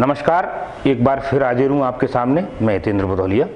नमस्कार, एक बार फिर हाजिर हूँ आपके सामने, मैं हितेंद्र भदौलिया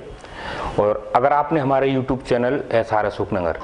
और अगर आपने हमारे YouTube channel S R Ashoknagar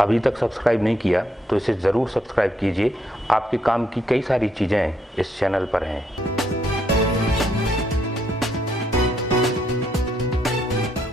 अभी तक सब्सक्राइब नहीं किया तो इसे ज़रूर सब्सक्राइब कीजिए। आपके काम की कई सारी चीज़ें इस चैनल पर हैं।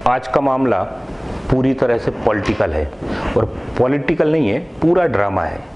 आज का मामला पूरी तरह से पॉलिटिकल है। और पॉलिटिकल नहीं है, पूरा ड्रामा है।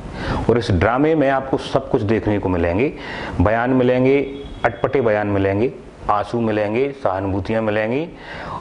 और इस ड्रामे में आपको सब कुछ देखने को मिलेंगे, बयान मिलेंगे अटपटे बयान मिलेंगे, आँसू मिलेंगे, सहानुभूतियाँ मिलेंगी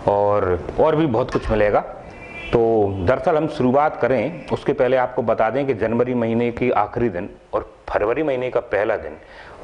और और भी बहुत कुछ मिलेगा। तो दरअसल हम शुरुआत करें, उसके पहले आपको बता दें कि जनवरी महीने की आखिरी दिन और फरवरी महीने का पहला दिन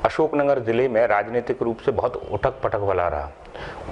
अशोकनगर ज़िले में राजनीतिक रूप से बहुत उठक पटक वाला रहा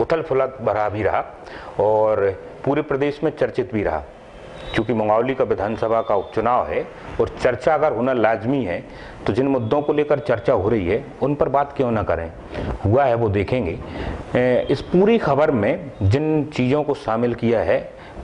उथल फुलत भरा भी रहा और पूरे प्रदेश में चर्चित भी रहा। क्योंकि मंगौली का विधानसभा का उपचुनाव है और चर्चा अगर होना लाजमी है तो जिन मुद्दों को लेकर चर्चा हो रही है, उन पर बात क्यों ना करें? हुआ है, वो देखेंगे। इस पूरी खबर में जिन चीज़ों को शामिल किया है,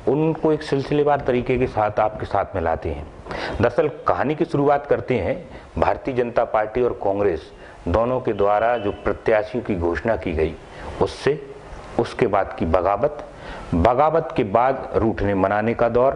उनको एक सिलसिलेवार तरीके के साथ आपके साथ में लाते हैं। दरअसल कहानी की शुरुआत करते हैं भारतीय जनता पार्टी और कांग्रेस, दोनों के द्वारा जो प्रत्याशियों की घोषणा की गई, उससे उसके बाद की बगावत। बगावत के बाद रूठने मनाने का दौर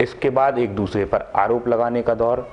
इसके बाद एक दूसरे पर आरोप लगाने का दौर।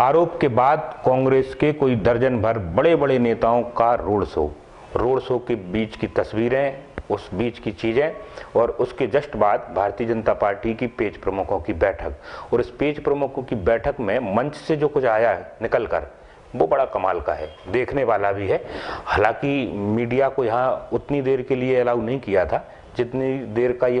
आरोप के बाद कांग्रेस के कोई दर्जन भर बड़े बड़े नेताओं का रोड शो। रोड शो के बीच की तस्वीरें, उस बीच की चीज़ें और उसके जस्ट बाद भारतीय जनता पार्टी की पेज प्रमुखों की बैठक। और इस पेज प्रमुखों की बैठक में मंच से जो कुछ आया है निकल कर वो बड़ा कमाल का है। देखने वाला भी है। हालाँकि मीडिया को यहाँ उतनी देर के लिए अलाउ नहीं किया था। जितनी देर का ये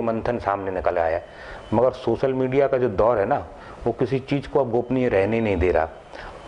मंथन सामने निकल आया मगर सोशल मीडिया का जो दौर है ना, वो किसी चीज़ को अब गोपनीय रहने नहीं दे रहा।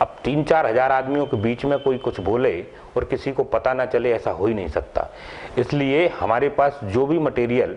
अब तीन चार हज़ार आदमियों के बीच में कोई कुछ बोले और किसी को पता ना चले, ऐसा हो ही नहीं सकता। इसलिए हमारे पास जो भी मटेरियल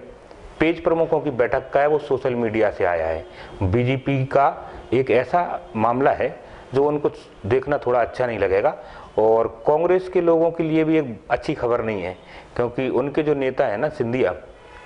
पेज प्रमुखों की बैठक का है, वो सोशल मीडिया से आया है। बीजेपी का एक ऐसा मामला है, जो उनको देखना थोड़ा अच्छा नहीं लगेगा। और कांग्रेस के लोगों के लिए भी एक अच्छी खबर नहीं है, क्योंकि उनके जो नेता है ना, सिंधिया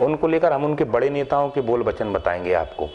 उनको लेकर हम उनके बड़े नेताओं के बोल वचन बताएँगे आपको।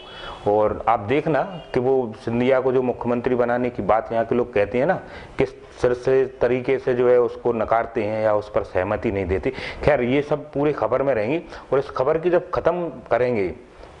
और आप देखना कि वो सिंधिया को जो मुख्यमंत्री बनाने की बात यहाँ के लोग कहते हैं ना, किस सिर से, तरीके से जो है उसको नकारते हैं या उस पर सहमति नहीं देते। खैर, ये सब पूरी खबर में रहेंगी और इस खबर की जब ख़त्म करेंगे,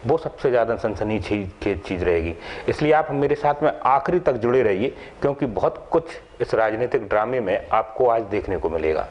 वो सबसे ज़्यादा सनसनी चीज़ रहेगी। इसलिए आप मेरे साथ में आखिरी तक जुड़े रहिए, क्योंकि बहुत कुछ इस राजनीतिक ड्रामे में आपको आज देखने को मिलेगा।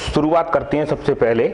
शुरुआत करते हैं सबसे पहले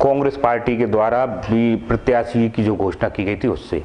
कांग्रेस पार्टी के द्वारा भी प्रत्याशी की जो घोषणा की गई थी उससे।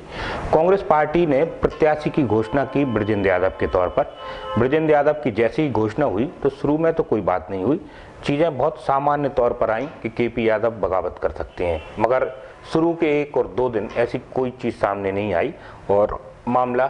कांग्रेस पार्टी ने प्रत्याशी की घोषणा की ब्रजेंद्र यादव के तौर पर। ब्रजेंद्र यादव की जैसे ही घोषणा हुई तो शुरू में तो कोई बात नहीं हुई। चीज़ें बहुत सामान्य तौर पर आई कि के पी यादव बगावत कर सकते हैं। मगर शुरू के एक और दो दिन ऐसी कोई चीज़ सामने नहीं आई और मामला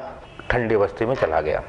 ठंडे बस्ते में चला गया।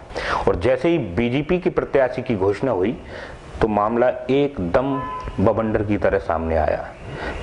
और जैसे ही बीजेपी की प्रत्याशी की घोषणा हुई तो मामला एकदम बबंडर की तरह सामने आया।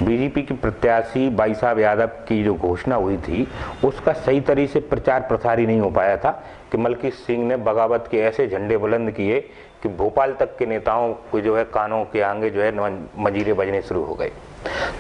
बीजेपी की प्रत्याशी बाई साहब यादव की जो घोषणा हुई थी, उसका सही तरीके से प्रचार प्रसार ही नहीं हो पाया था कि मलकी सिंह ने बगावत के ऐसे झंडे बुलंद किए कि भोपाल तक के नेताओं को जो है कानों के आगे जो है मजीरे बजने शुरू हो गए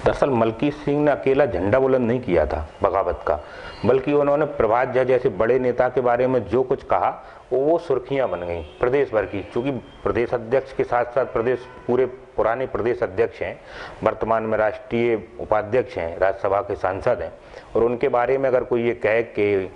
दरअसल मलकी सिंह ने अकेला झंडा बुलंद नहीं किया था बगावत का, बल्कि उन्होंने प्रभात झा जैसे बड़े नेता के बारे में जो कुछ कहा वो सुर्खियाँ बन गई प्रदेश भर की। क्योंकि प्रदेश अध्यक्ष के साथ साथ प्रदेश पूरे पुराने प्रदेश अध्यक्ष हैं, वर्तमान में राष्ट्रीय उपाध्यक्ष हैं, राज्यसभा के सांसद हैं, और उनके बारे में अगर कोई ये कहे कि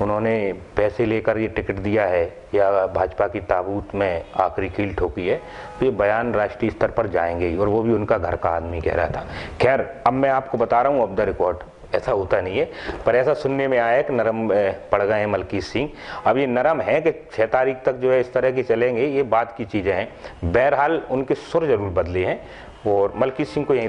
उन्होंने पैसे लेकर ये टिकट दिया है या भाजपा की ताबूत में आखिरी कील ठोकी है तो ये बयान राष्ट्रीय स्तर पर जाएँगे और वो भी उनका घर का आदमी कह रहा था। खैर, अब मैं आपको बता रहा हूँ ऑफ़ द रिकॉर्ड ऐसा होता नहीं है। पर ऐसा सुनने में आया कि नरम पड़ गए हैं मलकीत सिंह। अब ये नरम है कि छः तारीख तक जो है इस तरह की चलेंगे, ये बात की चीज़ें हैं। बहरहाल उनके सुर ज़रूर बदले हैं और मलकीत सिंह को यहीं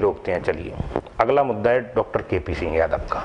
रोकते हैं। चलिए, अगला मुद्दा है डॉक्टर के पी सिंह यादव का।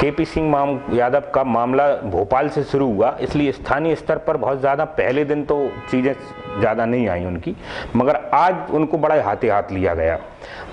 के पी सिंह माम, यादव का मामला भोपाल से शुरू हुआ, इसलिए स्थानीय स्तर पर बहुत ज़्यादा पहले दिन तो चीज़ें ज़्यादा नहीं आई उनकी, मगर आज उनको बड़ा हाथे हाथ लिया गया।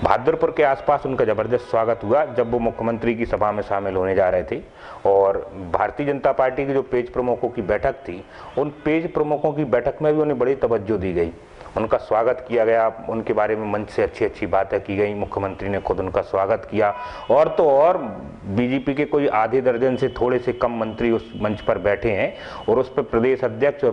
भादरपुर के आसपास उनका ज़बरदस्त स्वागत हुआ, जब वो मुख्यमंत्री की सभा में शामिल होने जा रहे थे, और भारतीय जनता पार्टी की जो पेज प्रमुखों की बैठक थी, उन पेज प्रमुखों की बैठक में भी उन्हें बड़ी तवज्जो दी गई। उनका स्वागत किया गया। उनके बारे में मंच से अच्छी अच्छी बातें की गई। मुख्यमंत्री ने खुद उनका स्वागत किया। और तो और बीजेपी के कोई आधे दर्जन से थोड़े से कम मंत्री उस मंच पर बैठे हैं और उस पर प्रदेश अध्यक्ष और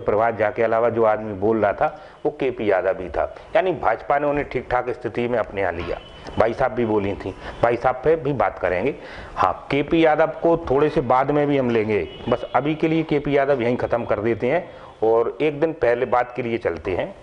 प्रभात झा के अलावा जो आदमी बोल रहा था, वो के पी यादव भी था। यानी भाजपा ने उन्हें ठीक ठाक स्थिति में अपने यहाँ लिया। भाई साहब भी बोली थी। भाई साहब पे भी बात करेंगे। हाँ के पी यादव को थोड़े से बाद में भी हम लेंगे। बस अभी के लिए के पी यादव यहीं ख़त्म कर देते हैं और एक दिन पहले बात के लिए चलते हैं।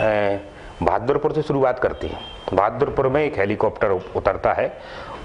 बहादुरपुर से शुरुआत करती है। बहादुरपुर में एक हेलीकॉप्टर उतरता है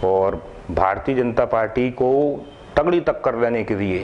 और भारतीय जनता पार्टी को तगड़ी तक कर लेने के लिए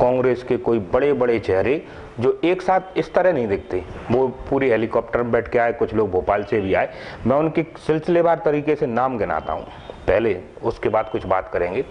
कांग्रेस के कोई बड़े बड़े चेहरे जो एक साथ इस तरह नहीं दिखते, वो पूरी हेलीकॉप्टर में बैठ के आए, कुछ लोग भोपाल से भी आए। मैं उनकी सिलसिलेवार तरीके से नाम गिनाता हूँ। पहले उसके बाद कुछ बात करेंगे।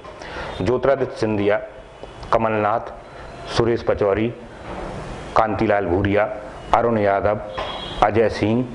ज्योतिरादित्य सिंधिया, कमलनाथ, सुरेश पचौरी, कांतिलाल भूरिया, अरुण यादव अजय सिंह।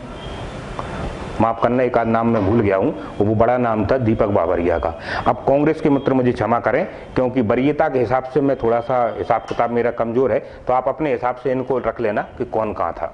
माफ़ करना, एक आध नाम मैं भूल गया हूँ। वो बड़ा नाम था दीपक बाबरिया का। अब कांग्रेस के मित्र मुझे क्षमा करें, क्योंकि वरीयता के हिसाब से मैं थोड़ा सा हिसाब किताब मेरा कमज़ोर है तो आप अपने हिसाब से इनको रख लेना कि कौन कहाँ था।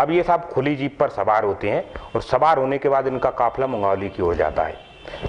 अब ये साहब खुली जीप पर सवार होते हैं, और सवार होने के बाद इनका काफिला मंगौली की ओर जाता है।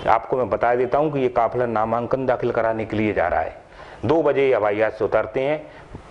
आपको मैं बता देता हूँ कि ये काफिला नामांकन दाखिल कराने के लिए जा रहा है। दो बजे हवाई जहाज़ से उतरते हैं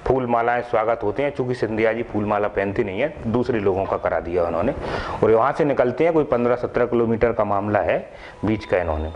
फूल मालाएँ स्वागत होते हैं, चूँकि सिंधिया जी फूल माला पहनती नहीं है, दूसरे लोगों का करा दिया उन्होंने। और वहाँ से निकलते हैं, कोई पंद्रह सत्रह किलोमीटर का मामला है बीच का इन्होंने।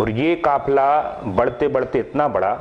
और ये काफिला बढ़ते बढ़ते इतना बड़ा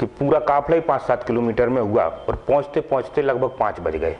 कि पूरा काफिला ही पाँच सात किलोमीटर में हुआ और पहुँचते पहुँचते लगभग पाँच बज गए।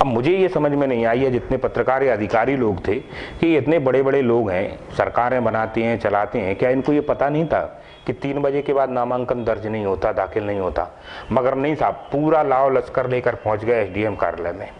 अब मुझे ये समझ में नहीं आई है, जितने पत्रकार या अधिकारी लोग थे, कि इतने बड़े बड़े लोग हैं, सरकारें बनाते हैं, चलाते हैं, क्या इनको ये पता नहीं था कि तीन बजे के बाद नामांकन दर्ज नहीं होता, दाखिल नहीं होता। मगर नहीं साहब, पूरा लाव लश्कर लेकर पहुँच गए एसडीएम कार्यालय में।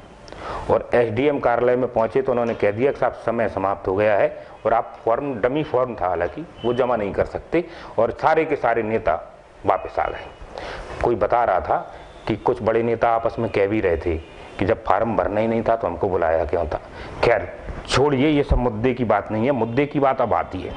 और एसडीएम कार्यालय में पहुँचे तो उन्होंने कह दिया कि साहब, समय समाप्त हो गया है और आप फॉर्म, डमी फॉर्म था हालाँकि, वो जमा नहीं कर सकते और सारे के सारे नेता वापस आ गए। कोई बता रहा था कि कुछ बड़े नेता आपस में कह भी रहे थे कि जब फार्म भरना ही नहीं था तो हमको बुलाया क्यों था? खैर, छोड़िए, ये सब मुद्दे की बात नहीं है, मुद्दे की बात अब आती है।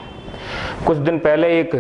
कुछ दिन पहले एक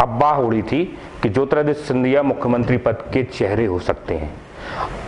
अब्बाह उड़ी थी कि ज्योतिरादित्य सिंधिया मुख्यमंत्री पद के चेहरे हो सकते हैं।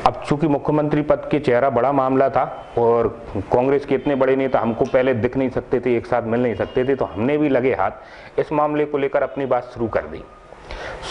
अब चूँकि मुख्यमंत्री पद के चेहरा बड़ा मामला था और कांग्रेस के इतने बड़े नेता हमको पहले दिख नहीं सकते थे एक साथ मिल नहीं सकते थे तो हमने भी लगे हाथ इस मामले को लेकर अपनी बात शुरू कर दी।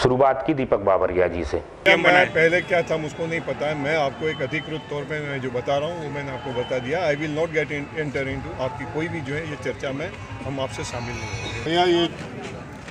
शुरुआत की दीपक बाबरिया जी से। मैं पहले क्या था मुझको नहीं पता। है मैं आपको एक अधिकृत तौर पे मैं जो बता रहा हूँ वो मैंने आपको बता दिया। I will not get enter in आपकी कोई भी जो है ये चर्चा में हम आपसे शामिल नहीं भैया ये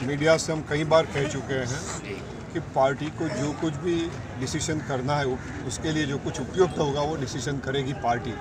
मीडिया से हम कई बार कह चुके हैं कि पार्टी को जो कुछ भी डिसीज़न करना है उसके लिए जो कुछ उपयुक्त होगा वो डिसीज़न करेगी पार्टी।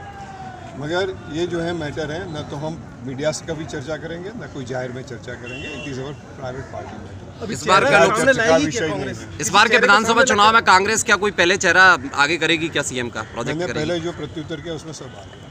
मगर ये जो है मैटर है न तो हम मीडिया से कभी चर्चा करेंगे ना कोई ज़ाहिर में चर्चा करेंगे। It is our private party matter इस बार का विषय इस बार के विधानसभा चुनाव में कांग्रेस क्या कोई पहले चेहरा आगे करेगी क्या सीएम का? प्रोजेक्ट मैंने पहले जो प्रत्युत्तर किया उसमें सब बात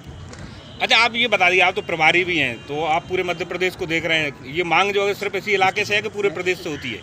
अच्छा आप ये बता दिए आप तो प्रभारी भी हैं तो आप पूरे मध्य प्रदेश को देख रहे हैं। ये मांग जो है सिर्फ़ इसी इलाके से है कि पूरे प्रदेश से होती है?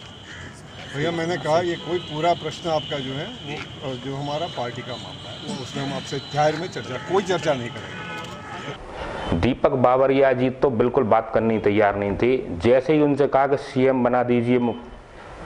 भैया मैंने कहा ये कोई पूरा प्रश्न आपका जो है वो जो हमारा पार्टी का मामला है वो उसमें हम आपसे ज़ाहिर में चर्चा कोई चर्चा नहीं करेंगे। दीपक बाबरिया जी तो बिल्कुल बात करनी तैयार नहीं थी। जैसे ही उनसे कहा कि सीएम बना दीजिए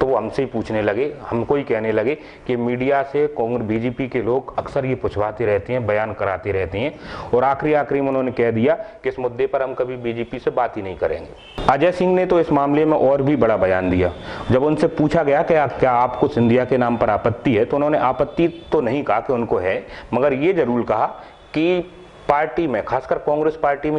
तो वो हमसे ही पूछने लगे, हमको ही कहने लगे कि मीडिया से कांग्रेस, बीजेपी के लोग अक्सर ये पूछवाते रहते हैं, बयान कराते रहते हैं, और आखिरी आखिरी में उन्होंने कह दिया कि इस मुद्दे पर हम कभी बीजेपी से बात ही नहीं करेंगे। अजय सिंह ने तो इस मामले में और भी बड़ा बयान दिया। जब उनसे पूछा गया कि क्या आपको सिंधिया के नाम पर आपत्ति है तो उन्होंने आपत्ति तो नहीं कहा कि उनको है, मगर ये ज़रूर कहा कि पार्टी में, खासकर कांग्रेस पार्टी में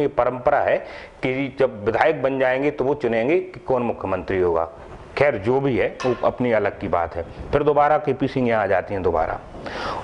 ये परंपरा है कि जब विधायक बन जाएँगे तो वो चुनेंगे कि कौन मुख्यमंत्री होगा। खैर जो भी है वो अपनी अलग की बात है। फिर दोबारा के पी सिंह यहाँ आ जाती हैं दोबारा।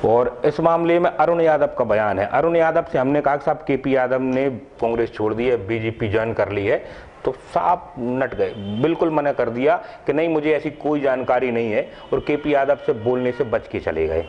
और इस मामले में अरुण यादव का बयान है। अरुण यादव से हमने कहा कि साहब के पी यादव ने कांग्रेस छोड़ दी है बीजेपी ज्वाइन कर ली है तो साफ़ नट गए। बिल्कुल मना कर दिया कि नहीं मुझे ऐसी कोई जानकारी नहीं है और के पी यादव से बोलने से बच के चले गए।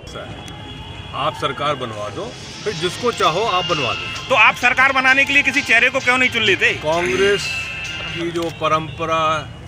आप सरकार बनवा दो फिर जिसको चाहो आप बनवा दो। तो आप सरकार बनाने के लिए किसी चेहरे को क्यों नहीं चुन लेते? कांग्रेस की जो परंपरा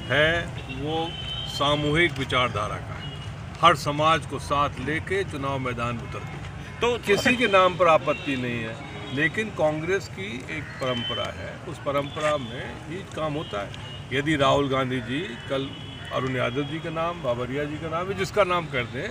है वो सामूहिक विचारधारा का है। हर समाज को साथ लेके चुनाव मैदान उतरती है। तो किसी के नाम पर आपत्ति नहीं है, लेकिन कांग्रेस की एक परंपरा है। उस परंपरा में ही काम होता है। यदि राहुल गांधी जी कल अरुण यादव जी का नाम, बाबरिया जी का नाम है जिसका नाम कर दें,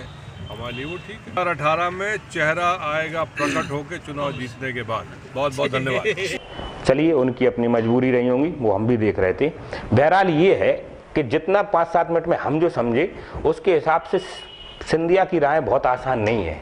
हमारे लिए वो ठीक है। अठारह में चेहरा आएगा प्रकट होकर चुनाव जीतने के बाद। बहुत बहुत धन्यवाद। चलिए, उनकी अपनी मजबूरी रही होंगी, वो हम भी देख रहे थे। बहरहाल ये है कि जितना पाँच सात मिनट में हम जो समझे, उसके हिसाब से सिंधिया की राय बहुत आसान नहीं है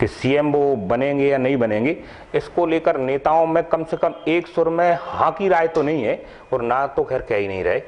कि सीएम वो बनेंगे या नहीं बनेंगे। इसको लेकर नेताओं में कम से कम एक सुर में हाँ की राय तो नहीं है और ना तो खैर कह ही नहीं रहे।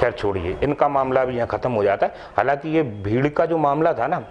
खैर छोड़िए, इनका मामला भी यहाँ ख़त्म हो जाता है। हालाँकि ये भीड़ का जो मामला था ना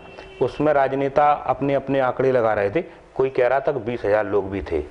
उसमें राजनेता अपने अपने आंकड़े लगा रहे थे। कोई कह रहा था बीस हज़ार लोग भी थे।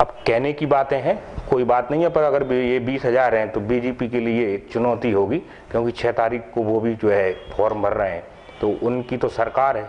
अब कहने की बातें हैं, कोई बात नहीं है, पर अगर ये बीस हज़ार हैं तो बीजेपी के लिए एक चुनौती होगी, क्योंकि छः तारीख को वो भी जो है फॉर्म भर रहे हैं। तो उनकी तो सरकार है,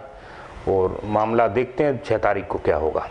और मामला देखते हैं छः तारीख को क्या होगा।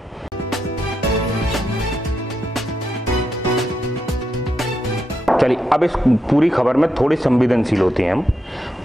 चलिए अब इस पूरी खबर में थोड़ी संवेदनशील होते हैं हम।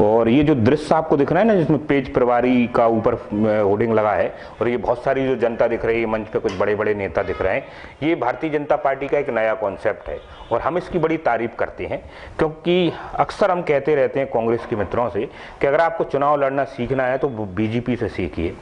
और ये जो दृश्य आपको दिख रहा है ना, जिसमें पेज प्रवारी का ऊपर होर्डिंग लगा है, और ये बहुत सारी जो जनता दिख रही है मंच पे कुछ बड़े बड़े नेता दिख रहे हैं, ये भारतीय जनता पार्टी का एक नया कॉन्सेप्ट है। और हम इसकी बड़ी तारीफ़ करते हैं, क्योंकि अक्सर हम कहते रहते हैं कांग्रेस के मित्रों से कि अगर आपको चुनाव लड़ना सीखना है तो बीजेपी से सीखिए।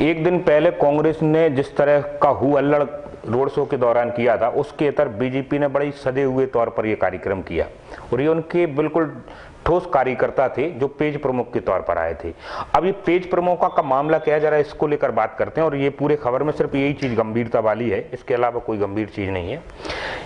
एक दिन पहले कांग्रेस ने जिस तरह का हु अल्लड़ रोड शो के दौरान किया था। उसके इतर बीजेपी ने बड़े सदे हुए तौर पर यह कार्यक्रम किया। और ये उनके बिल्कुल ठोस कार्यकर्ता थे, जो पेज प्रमुख के तौर पर आए थे। अब ये पेज प्रमुख का मामला क्या जरा इसको लेकर बात करते हैं। और ये पूरे खबर में सिर्फ़ यही चीज़ गंभीरता वाली है। इसके अलावा कोई गंभीर चीज़ नहीं है।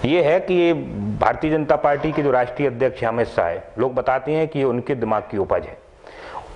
ये है कि ये भारतीय जनता पार्टी के जो राष्ट्रीय अध्यक्ष अमित शाह है, लोग बताते हैं कि ये उनके दिमाग की उपज है।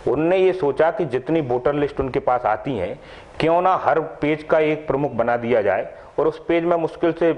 उनने ये सोचा कि जितनी वोटर लिस्ट उनके पास आती हैं, क्यों ना हर पेज का एक प्रमुख बना दिया जाए। और उस पेज में मुश्किल से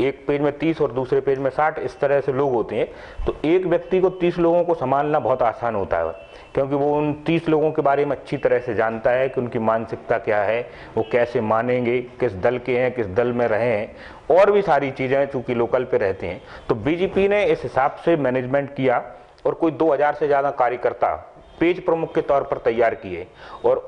एक पेज में तीस और दूसरे पेज में साठ इस तरह से लोग होते हैं। तो एक व्यक्ति को तीस लोगों को संभालना बहुत आसान होता है, क्योंकि वो उन तीस लोगों के बारे में अच्छी तरह से जानता है कि उनकी मानसिकता क्या है, वो कैसे मानेंगे, किस दल के हैं, किस दल में रहे हैं, और भी सारी चीज़ें चूँकि लोकल पे रहते हैं। तो बीजेपी ने इस हिसाब से मैनेजमेंट किया और कोई 2000 से ज़्यादा कार्यकर्ता पेज प्रमुख के तौर पर तैयार किए। और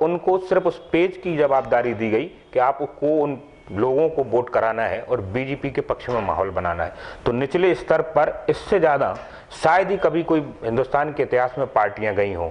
उनको सिर्फ़ उस पेज की जवाबदारी दी गई कि आपको उन लोगों को वोट कराना है और बीजेपी के पक्ष में माहौल बनाना है। तो निचले स्तर पर इससे ज़्यादा शायद ही कभी कोई हिंदुस्तान के इतिहास में पार्टियाँ गई हों।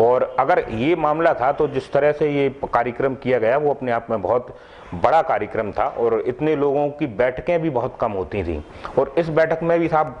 और अगर ये मामला था तो जिस तरह से ये कार्यक्रम किया गया, वो अपने आप में बहुत बड़ा कार्यक्रम था और इतने लोगों की बैठकें भी बहुत कम होती थी। और इस बैठक में भी साहब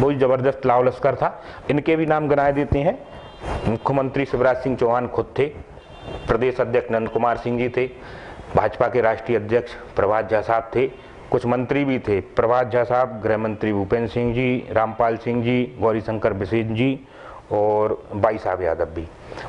बहुत ज़बरदस्त लाव लश्कर था। इनके भी नाम गिनाए देते हैं। मुख्यमंत्री शिवराज सिंह चौहान खुद थे। प्रदेश अध्यक्ष नंद कुमार सिंह जी थे। भाजपा के राष्ट्रीय अध्यक्ष प्रभात झा साहब थे, कुछ मंत्री भी थे। प्रभात झा साहब, गृह मंत्री भूपेंद्र सिंह जी, रामपाल सिंह जी, गौरीशंकर बिसेन जी और बाई साहब यादव भी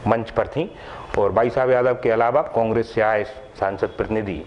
मंच पर थी। और बाई साहब यादव के अलावा कांग्रेस से आए सांसद प्रतिनिधि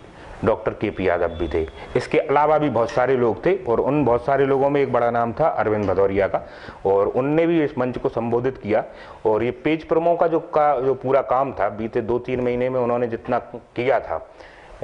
डॉक्टर के पी यादव भी थे। इसके अलावा भी बहुत सारे लोग थे और उन बहुत सारे लोगों में एक बड़ा नाम था अरविंद भदौरिया का। और उनने भी इस मंच को संबोधित किया और ये पेज प्रमो का जो का, जो पूरा काम था, बीते दो तीन महीने में उन्होंने जितना किया था,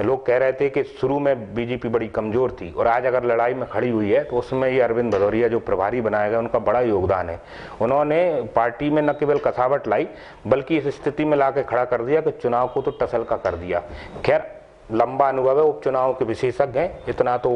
लोग कह रहे थे कि शुरू में बीजेपी बड़ी कमज़ोर थी और आज अगर लड़ाई में खड़ी हुई है तो उसमें ये अरविंद भदौरिया जो प्रभारी बनाया गया, उनका बड़ा योगदान है। उन्होंने पार्टी में न केवल कसावट लाई, बल्कि इस स्थिति में ला खड़ा कर दिया कि चुनाव को तो टसल का कर दिया। खैर लंबा अनुभव है, उपचुनाव के विशेषज्ञ हैं, इतना तो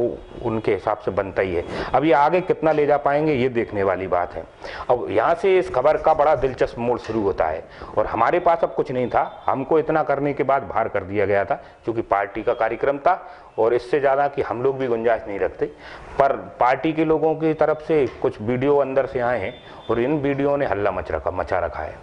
उनके हिसाब से बनता ही है। अब ये आगे कितना ले जा पाएँगे, ये देखने वाली बात है। अब यहाँ से इस खबर का बड़ा दिलचस्प मोड़ शुरू होता है, और हमारे पास अब कुछ नहीं था। हमको इतना करने के बाद बाहर कर दिया गया था, क्योंकि पार्टी का कार्यक्रम था, और इससे ज़्यादा कि हम लोग भी गुंजाइश नहीं रखते। पर पार्टी के लोगों की तरफ़ से कुछ वीडियो अंदर से आए हैं, और इन वीडियो ने हल्ला मच रखा, मचा रखा है।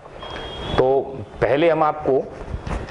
तो पहले हम आपको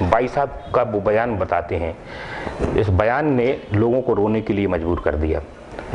भाई साहब का वो बयान बताते हैं। इस बयान ने लोगों को रोने के लिए मजबूर कर दिया।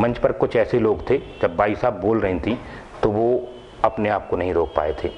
मंच पर कुछ ऐसे लोग थे, जब भाई साहब बोल रही थी तो वो अपने आप को नहीं रोक पाए थे।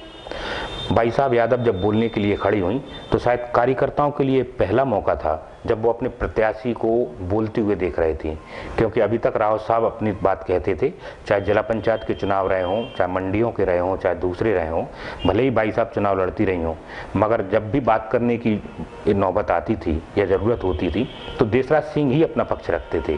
भाई साहब यादव जब बोलने के लिए खड़ी हुई तो शायद कार्यकर्ताओं के लिए पहला मौका था जब वो अपने प्रत्याशी को बोलते हुए देख रहे थे। क्योंकि अभी तक रावत साहब अपनी बात कहते थे, चाहे जिला पंचायत के चुनाव रहे हों, चाहे मंडियों के रहे हों, चाहे दूसरे रहे हों, भले ही भाई साहब चुनाव लड़ती रही हों, मगर जब भी बात करने की नौबत आती थी या ज़रूरत होती थी तो देसराज सिंह ही अपना पक्ष रखते थे।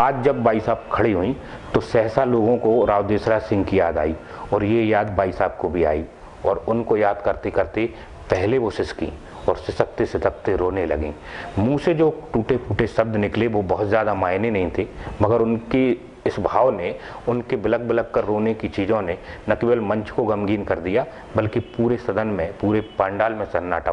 आज जब भाई साहब खड़ी हुई तो सहसा लोगों को राव देसराज सिंह की याद आई और ये याद भाई साहब को भी आई। और उनको याद करते करते पहले वो सिसकी और सिसकते सिसकते रोने लगी। मुँह से जो टूटे फूटे शब्द निकले, वो बहुत ज़्यादा मायने नहीं थे, मगर उनकी इस भाव ने, उनके बिलक बिलक कर रोने की चीज़ों ने न केवल मंच को गमगीन कर दिया, बल्कि पूरे सदन में, पूरे पंडाल में सन्नाटा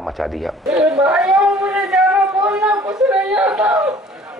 मचा दिया। मुझे ज़्यादा बोलना कुछ नहीं आता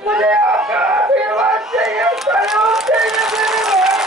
मुझे आपका आशीर्वाद चाहिए सहयोग चाहिए मेरे भाइयों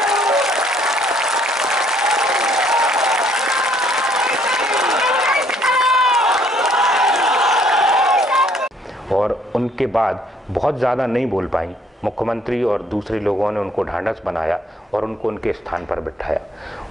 और उनके बाद बहुत ज़्यादा नहीं बोल पाई। मुख्यमंत्री और दूसरे लोगों ने उनको ढांढस बनाया और उनको उनके स्थान पर बिठाया।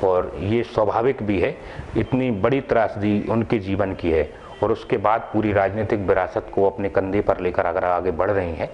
और ये स्वाभाविक भी है, इतनी बड़ी त्रासदी उनके जीवन की है और उसके बाद पूरी राजनीतिक विरासत को अपने कंधे पर लेकर अगर आगे बढ़ रही हैं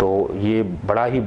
तो ये बड़ा ही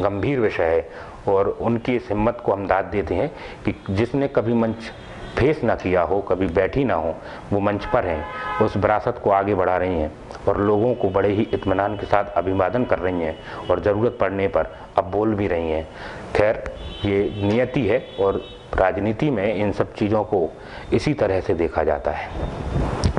गंभीर विषय है और उनकी इस हिम्मत को हम दाद देते हैं कि जिसने कभी मंच फेस ना किया हो, कभी बैठी ना हो, वो मंच पर हैं, उस विरासत को आगे बढ़ा रही हैं और लोगों को बड़े ही इत्मीनान के साथ अभिवादन कर रही हैं और ज़रूरत पड़ने पर अब बोल भी रही हैं। खैर, ये नियति है और राजनीति में इन सब चीज़ों को इसी तरह से देखा जाता है।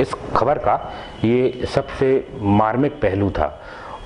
इस खबर का ये सबसे मार्मिक पहलू था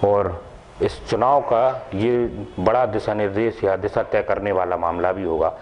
और इस चुनाव का ये बड़ा दिशा निर्देश या दिशा तय करने वाला मामला भी होगा।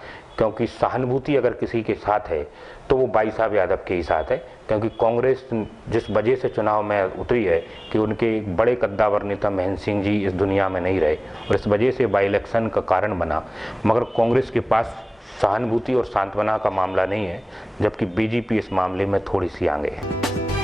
क्योंकि सहानुभूति अगर किसी के साथ है तो वो भाई साहब यादव के ही साथ है। क्योंकि कांग्रेस जिस वजह से चुनाव में उतरी है कि उनके बड़े कद्दावर नेता महेंद्र सिंह जी इस दुनिया में नहीं रहे, और इस वजह से बाई इलेक्शन का कारण बना। मगर कांग्रेस के पास सहानुभूति और सांत्वना का मामला नहीं है, जबकि बीजेपी इस मामले में थोड़ी सी आगे है।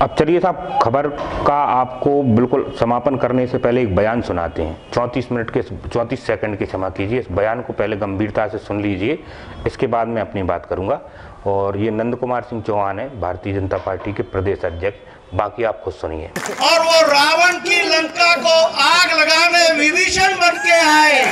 अब चलिए साहब, खबर का आपको बिल्कुल समापन करने से पहले एक बयान सुनाते हैं। 34 मिनट के 34 सेकंड के क्षमा कीजिए। इस बयान को पहले गंभीरता से सुन लीजिए। इसके बाद मैं अपनी बात करूँगा। और ये नंद कुमार सिंह चौहान है, भारतीय जनता पार्टी के प्रदेश अध्यक्ष। बाकी आप खुद सुनिए। और वो रावण की लंका को आग लगाने विभीषण बन के आए।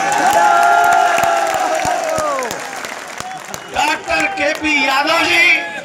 डॉक्टर के पी यादव जी।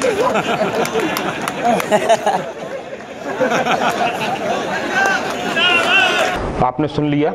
आपने सुन लिया?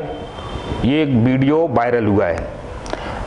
ये एक वीडियो वायरल हुआ है।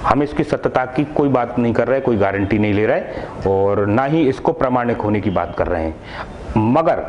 हम इसकी सत्यता की कोई बात नहीं कर रहे, कोई गारंटी नहीं ले रहे और ना ही इसको प्रमाणिक होने की बात कर रहे हैं। मगर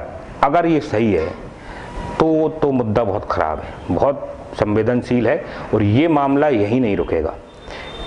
अगर ये सही है तो तो मुद्दा बहुत ख़राब है, बहुत संवेदनशील है और ये मामला यही नहीं रुकेगा।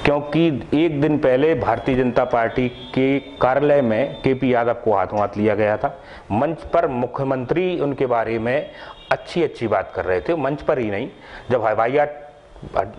क्योंकि एक दिन पहले भारतीय जनता पार्टी के कार्यालय में के पी यादव को हाथों हाथ लिया गया था। मंच पर मुख्यमंत्री उनके बारे में अच्छी अच्छी बात कर रहे थे। मंच पर ही नहीं, जब हवाई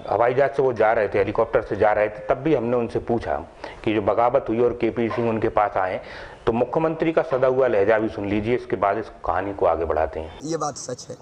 हवाई जहाज़ से वो जा रहे थे, हेलीकॉप्टर से जा रहे थे, तब भी हमने उनसे पूछा कि जो बगावत हुई और के पी सिंह उनके पास आए तो मुख्यमंत्री का सदा हुआ लहजा भी सुन लीजिए, इसके बाद इस कहानी को आगे बढ़ाते हैं। ये बात सच है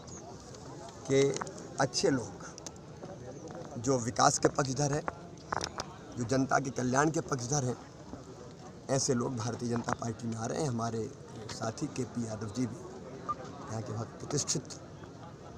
कि अच्छे लोग जो विकास के पक्षधर हैं जो जनता के कल्याण के पक्षधर हैं, ऐसे लोग भारतीय जनता पार्टी में आ रहे हैं। हमारे साथी के पी यादव जी भी यहाँ के बहुत प्रतिष्ठित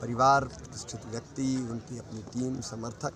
परिवार, प्रतिष्ठित व्यक्ति, उनकी अपनी टीम, समर्थक,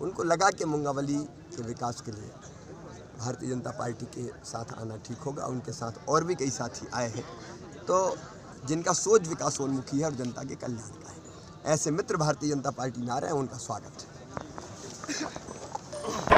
उनको लगा कि मुंगावली के विकास के लिए भारतीय जनता पार्टी के साथ आना ठीक होगा, उनके साथ और भी कई साथी आए हैं। तो जिनका सोच विकासोन्मुखी है और जनता के कल्याण का है। ऐसे मित्र भारतीय जनता पार्टी में आ रहे हैं, उनका स्वागत है।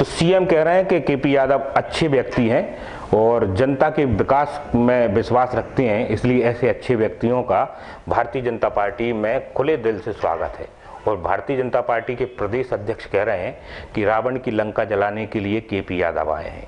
सीएम कह रहे हैं कि केपी यादव अच्छे व्यक्ति हैं और जनता के विकास में विश्वास रखते हैं, इसलिए ऐसे अच्छे व्यक्तियों का भारतीय जनता पार्टी में खुले दिल से स्वागत है। और भारतीय जनता पार्टी के प्रदेश अध्यक्ष कह रहे हैं कि रावण की लंका जलाने के लिए केपी यादव आए हैं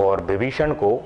और विभीषण को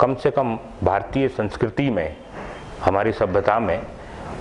कम से कम भारतीय संस्कृति में, हमारी सभ्यता में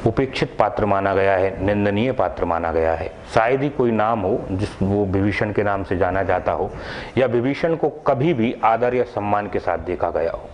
उपेक्षित पात्र माना गया है, निंदनीय पात्र माना गया है। शायद ही कोई नाम हो, जिस वो विभीषण के नाम से जाना जाता हो, या विभीषण को कभी भी आदर या सम्मान के साथ देखा गया हो।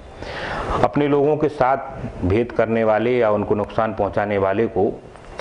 अपने लोगों के साथ भेद करने वाले या उनको नुकसान पहुँचाने वाले को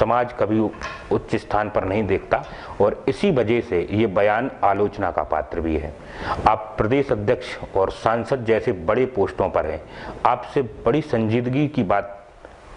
समाज कभी उच्च स्थान पर नहीं देखता, और इसी वजह से ये बयान आलोचना का पात्र भी है। आप प्रदेश अध्यक्ष और सांसद जैसे बड़े पोस्टों पर हैं। आपसे बड़ी संजीदगी की बात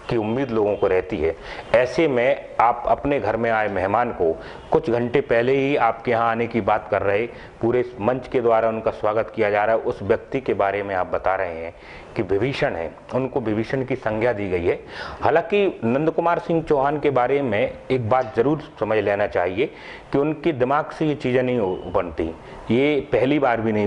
की उम्मीद लोगों को रहती है। ऐसे में आप अपने घर में आए मेहमान को कुछ घंटे पहले ही आपके यहाँ आने की बात कर रहे, पूरे मंच के द्वारा उनका स्वागत किया जा रहा है। उस व्यक्ति के बारे में आप बता रहे हैं कि विभीषण है। उनको विभीषण की संज्ञा दी गई है। हालाँकि नंद कुमार सिंह चौहान के बारे में एक बात ज़रूर समझ लेना चाहिए कि उनके दिमाग से ये चीज़ें नहीं बनती। ये पहली बार भी नहीं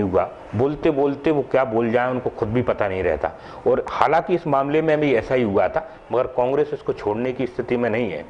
हुआ। बोलते बोलते वो क्या बोल जाए, उनको खुद भी पता नहीं रहता। और हालाँकि इस मामले में भी ऐसा ही हुआ था, मगर कांग्रेस इसको छोड़ने की स्थिति में नहीं है।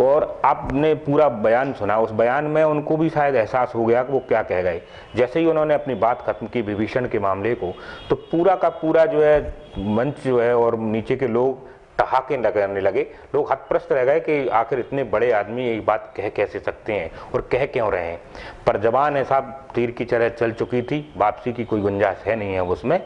और आपने पूरा बयान सुना, उस बयान में उनको भी शायद एहसास हो गया कि वो क्या कह गए जैसे ही उन्होंने अपनी बात खत्म की विभीषण के मामले को तो पूरा का पूरा जो है, मंच जो है और नीचे के लोग ठहाके लगने लगे। लोग हतप्रस्त रह गए कि आखिर इतने बड़े आदमी ये बात कह कैसे सकते हैं और कह क्यों रहे हैं? पर जबान है साहब, तीर की तरह चल चुकी थी, वापसी की कोई गुंजाइश है नहीं है उसमें।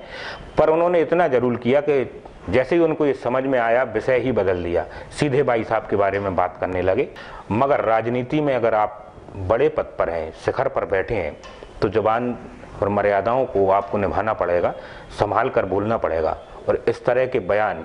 पर उन्होंने इतना ज़रूर किया कि जैसे ही उनको ये समझ में आया, विषय ही बदल दिया। सीधे भाई साहब के बारे में बात करने लगे। मगर राजनीति में अगर आप बड़े पद पर हैं, शिखर पर बैठे हैं तो जबान और मर्यादाओं को आपको निभाना पड़ेगा, संभाल कर बोलना पड़ेगा। और इस तरह के बयान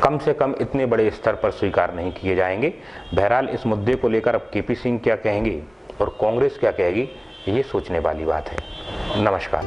कम से कम इतने बड़े स्तर पर स्वीकार नहीं किए जाएँगे। बहरहाल, इस मुद्दे को लेकर अब केपी सिंह क्या कहेंगे और कांग्रेस क्या कहेगी, ये सोचने वाली बात है। नमस्कार।